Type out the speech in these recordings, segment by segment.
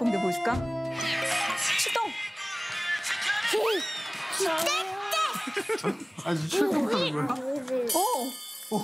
공개 보여줄까? 출동! 아니 출동하는 거야? 오!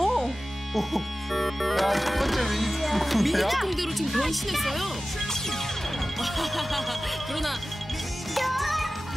오! 야, 첫 번째 미니 미니 특공대로 지금 변신했어요. 그러나 야.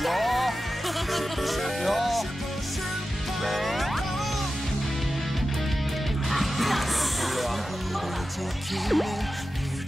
야.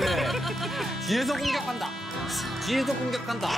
네. 뒤에서 공격한다. 뒤에서 공격한다.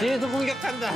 뒤에서 공격한다.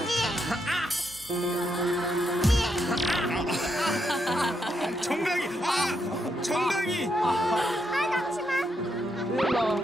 정강이. 아, 정강이. 아, 낙치마!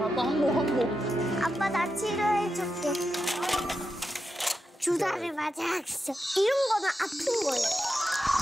아빠 항복 항복. 아빠 나 치료해줄게. 주사를 맞아야겠어. 이런 거는 아픈 거예요.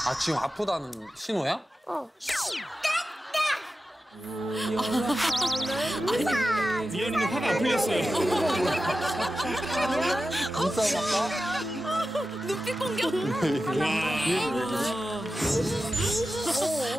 아 지금 아프다는 신호야? 어. 미연이는 화가 안 풀렸어요. 눈싸움 할까? 눈빛 공격.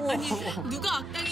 아니 누가 모르겠어요.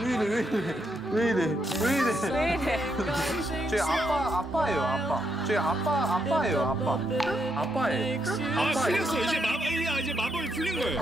왜 이래 왜 이래? 왜 이래? 왜 이래? 왜 이래? 제 아빠 아빠예요 아빠. 제 아빠 아빠예요 아빠. 아빠예요. 아, 풀렸어. 이제 마법, 아, 이제 마법이 풀린 거예요.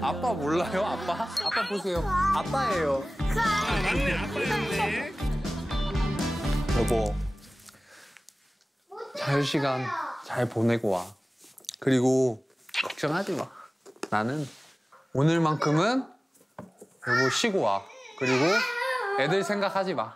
아빠 몰라요 아빠? 아빠 보세요. 아빠예요. 아, 맞네. 아빠였네. 여보 자유시간 잘 보내고 와. 그리고 걱정하지 마. 나는 오늘만큼은 여보 쉬고 와 그리고 애들 생각하지 마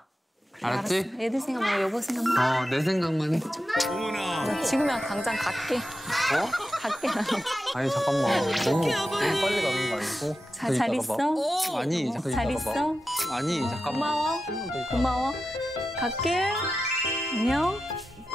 알았지? 애들 생각만, 여보 생각만. 어 내 생각만 해 어머나. 나 지금이야 당장 갈게. 어? 갈게 나는. 아니 잠깐만 너무, 너무 빨리 가는 거 아니고 잘, 더잘 있어? 봐. 아니 더 잘. 있어? 아니 잠깐만 고마워. 고마워. 갈게. 안녕.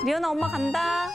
리연아 엄마 간다.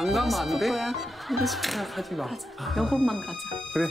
안 가면 안 돼? 거야. 하고 싶어. 하지 마 여보만 가자. 그래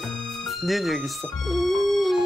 니은 여기 있어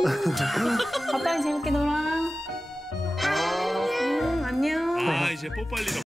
아빠랑 재밌게 놀아. 음, 안녕. 아, 이제 뽀빨리다.